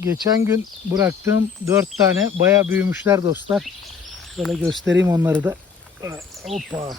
geçen gün bıraktığım dört tane baya büyümüşler dostlar. Şöyle göstereyim onları da. Hoppa.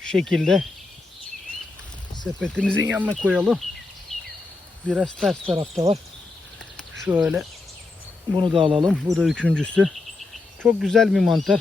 Şu şekilde sepetimizin yanına koyalım. Biraz ters tarafta var. Şöyle bunu da alalım. Bu da üçüncüsü. Çok güzel bir mantar.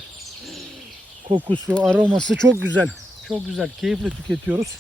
Kokusu, aroması çok güzel. Çok güzel. Keyifle tüketiyoruz.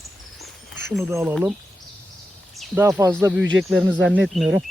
Şunu da alalım. Daha fazla büyüyeceklerini zannetmiyorum.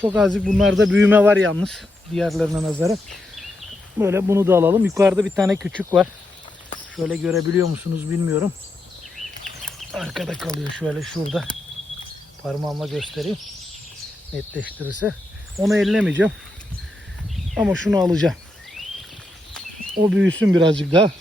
Çok azıcık bunlarda büyüme var yalnız. Diğerlerine nazaran. Böyle bunu da alalım. Yukarıda bir tane küçük var. Şöyle görebiliyor musunuz bilmiyorum. Arkada kalıyor şöyle şurada. Parmağımla göstereyim. Netleştirirse. Onu ellemeyeceğim. Ama şunu alacağım. O büyüsün birazcık daha.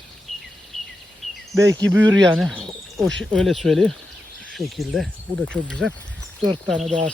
Belki büyür yani. O öyle söyleyeyim. Şekilde. Bu da çok güzel. Dört tane daha